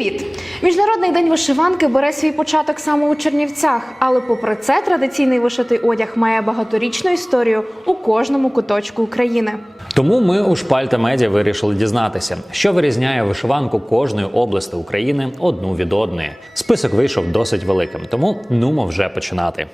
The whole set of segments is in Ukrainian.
Привіт! Міжнародний день вишиванки бере свій початок саме у Чернівцях, але попри це традиційний вишитий одяг має багаторічну історію у кожному куточку України. Тому ми у Шпальта Медіа вирішили дізнатися, що вирізняє вишиванку кожної області України одну від одної. Список вийшов досить великим, тому нумо вже починати.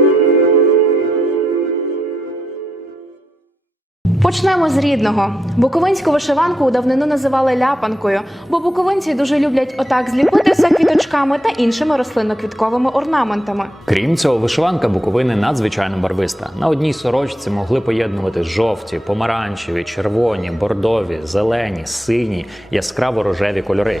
Почнемо з рідного. Буковинську вишиванку у давнину називали ляпанкою, бо буковинці дуже люблять отак зліпити все квіточками та іншими рослинно-квітковими орнаментами. Крім цього, вишиванка Буковини надзвичайно барвиста. На одній сорочці могли поєднувати жовті, помаранчеві, червоні, бордові, зелені, сині, яскраво рожеві кольори.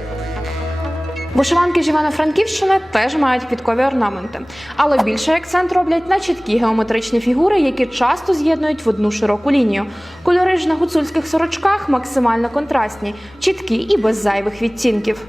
Вишиванки з Івано-Франківщини теж мають квіткові орнаменти, але більший акцент роблять на чіткі геометричні фігури, які часто з'єднують в одну широку лінію. Кольори ж на гуцульських сорочках максимально контрастні, чіткі і без зайвих відтінків.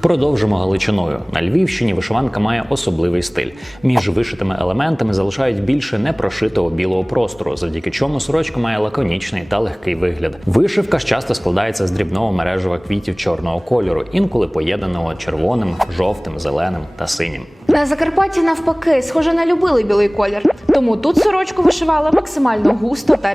Продовжимо Галичиною. На Львівщині вишиванка має особливий стиль. Між вишитими елементами залишають більше непрошитого білого простору, завдяки чому сорочка має лаконічний та легкий вигляд. Вишивка ж часто складається з дрібного мережева квітів чорного кольору, інколи поєднаного червоним, жовтим, зеленим та синім. На Закарпатті навпаки, схоже на любили білий колір, тому тут сорочку вишивали максимально густо та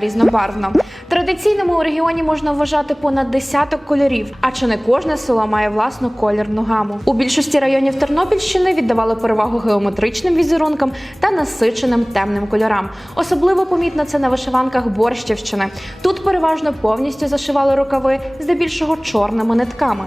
різнобарвно. Традиційними у регіоні можна вважати понад десяток кольорів, а чи не кожне село має власну колірну гаму. У більшості районів Тернопільщини віддавали перевагу геометричним візерункам та насиченим темним кольорам. Особливо помітно це на вишиванках Борщівщини. Тут переважно повністю зашивали рукави, здебільшого чорними нитками.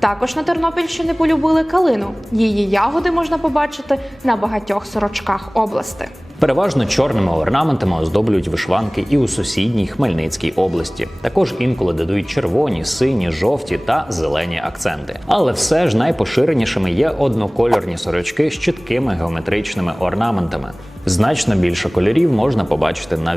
Також на Тернопільщині полюбили калину. Її ягоди можна побачити на багатьох сорочках області. Переважно чорними орнаментами оздоблюють вишиванки і у сусідній Хмельницькій області. Також інколи додають червоні, сині, жовті та зелені акценти. Але все ж найпоширенішими є однокольорні сорочки з чіткими геометричними орнаментами. Значно більше кольорів можна побачити на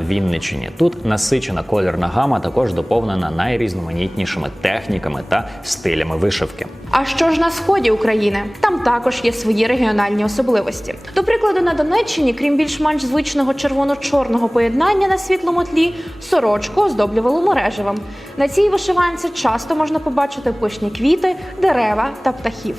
Вінниччині. Тут насичена кольорна гама також доповнена найрізноманітнішими техніками та стилями вишивки. А що ж на сході України? Там також є свої регіональні особливості. До прикладу, на Донеччині, крім більш-менш звичного червоно-чорного поєднання на світлому тлі, сорочку оздоблювали мережевим. На цій вишиванці часто можна побачити пишні квіти, дерева та птахів.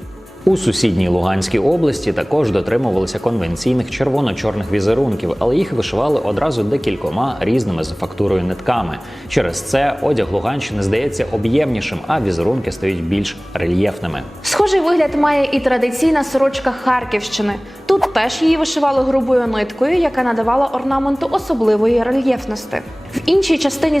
У сусідній Луганській області також дотримувалися конвенційних червоно-чорних візерунків, але їх вишивали одразу декількома різними за фактурою нитками. Через це одяг Луганщини здається об'ємнішим, а візерунки стають більш рельєфними. Схожий вигляд має і традиційна сорочка Харківщини. Тут теж її вишивали грубою ниткою, яка надавала орнаменту особливої рельєфності. В іншій частині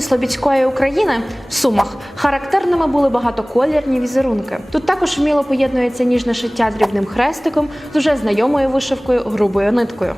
Слобідської України Сумах характерними були багатоколірні візерунки. Тут також вміло поєднується ніжне шиття дрібним хрестиком з уже знайомою вишивкою грубою ниткою.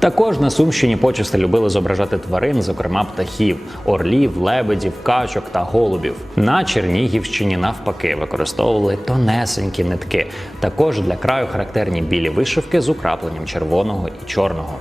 Також на Сумщині почасти любили зображати тварин, зокрема птахів, орлів, лебедів, качок та голубів. На Чернігівщині навпаки використовували тонесенькі нитки. Також для краю характерні білі вишивки з украпленням червоного і чорного.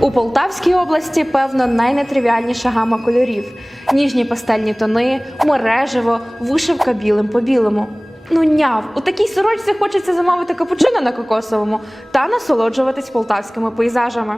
У Полтавській області, певно, найнетривіальніша гама кольорів: ніжні пастельні тони, мережево, вишивка білим по білому. Ну няв, у такій сорочці хочеться замовити капучино на кокосовому та насолоджуватись полтавськими пейзажами.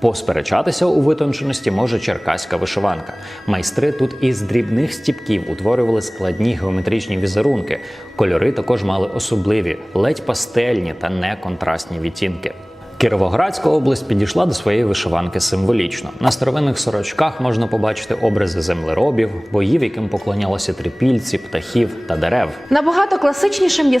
Посперечатися у витонченості може черкаська вишиванка. Майстри тут із дрібних стіпків утворювали складні геометричні візерунки. Кольори також мали особливі, ледь пастельні та неконтрастні відтінки. Кіровоградська область підійшла до своєї вишиванки символічно. На старовинних сорочках можна побачити образи землеробів, боїв, яким поклонялися трипільці, птахів та дерев. Набагато класичнішим є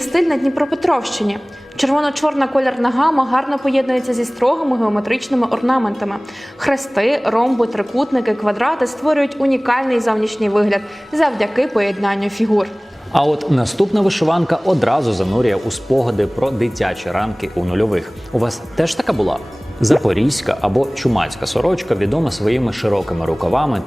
стиль на Дніпропетровщині. Червоно-чорна колірна гама гарно поєднується зі строгими геометричними орнаментами. Хрести, ромби, трикутники, квадрати створюють унікальний зовнішній вигляд завдяки поєднанню фігур. А от наступна вишиванка одразу занурює у спогади про дитячі ранки у нульових. У вас теж така була? Запорізька або чумацька сорочка відома своїми широкими рукавами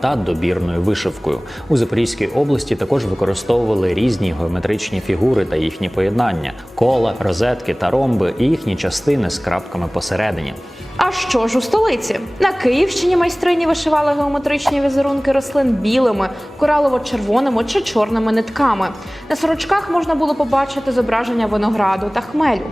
та добірною вишивкою. У Запорізькій області також використовували різні геометричні фігури та їхні поєднання: кола, розетки та ромби і їхні частини з крапками посередині. А що ж у столиці? На Київщині майстрині вишивали геометричні візерунки рослин білими, коралово-червоними чи чорними нитками. На сорочках можна було побачити зображення винограду та хмелю.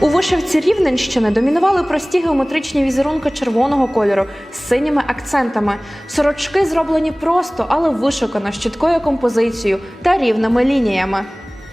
У вишивці Рівненщини домінували прості геометричні візерунки червоного кольору з синіми акцентами. Сорочки зроблені просто, але вишукано з чіткою композицією та рівними лініями.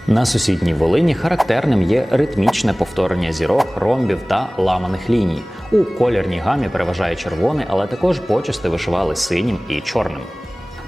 На сусідній Волині характерним є ритмічне повторення зірок, ромбів та ламаних ліній. У колірній гамі переважає червоний, але також почасти вишивали синім і чорним.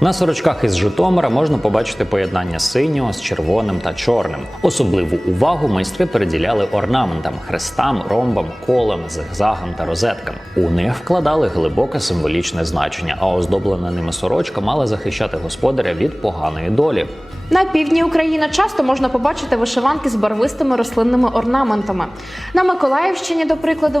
На сорочках із Житомира можна побачити поєднання синього з червоним та чорним. Особливу увагу майстри приділяли орнаментам, хрестам, ромбам, колам, зигзагам та розеткам. У них вкладали глибоке символічне значення, а оздоблена ними сорочка мала захищати господаря від поганої долі. На півдні України часто можна побачити вишиванки з барвистими рослинними орнаментами. На Миколаївщині, до прикладу,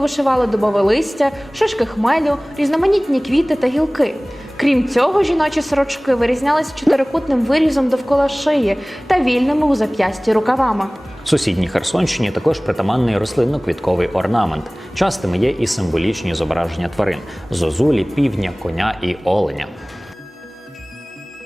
вишивали дубове листя, шишки хмелю, різноманітні квіти та гілки. Крім цього, жіночі сорочки вирізнялися чотирикутним вирізом довкола шиї та вільними у зап'ясті рукавами. Сусідній Херсонщині також притаманний рослинно-квітковий орнамент. Частими є і символічні зображення тварин: зозулі, півня, коня і оленя.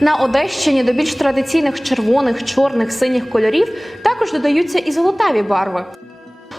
На Одещині до більш традиційних червоних, чорних, синіх кольорів також додаються і золотаві барви.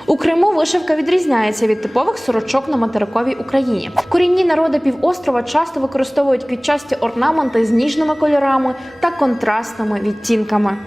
У Криму вишивка відрізняється від типових сорочок на материковій Україні. Корінні народи півострова часто використовують квітчасті орнаменти з ніжними кольорами та контрастними відтінками.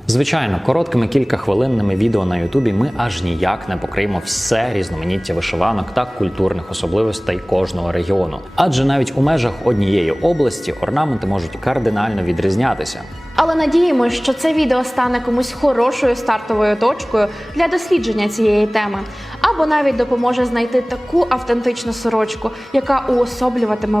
Звичайно, короткими кількахвилинними відео на Ютубі ми аж ніяк не покриємо все різноманіття вишиванок та культурних особливостей кожного регіону. Адже навіть у межах однієї області орнаменти можуть кардинально відрізнятися. Але надіємося, що це відео стане комусь хорошою стартовою точкою для дослідження цієї теми, або навіть допоможе знайти таку автентичну сорочку, яка уособлюватиме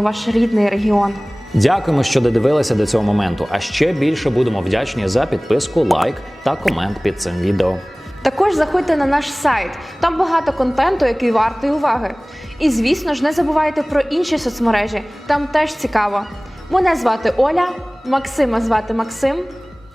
ваш рідний регіон. Дякуємо, що додивилися до цього моменту. А ще більше будемо вдячні за підписку, лайк та комент під цим відео. Також заходьте на наш сайт, там багато контенту, який вартий уваги. І звісно ж, не забувайте про інші соцмережі, там теж цікаво. Мене звати Оля, Максима звати Максим.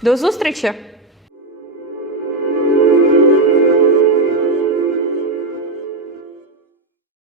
До зустрічі!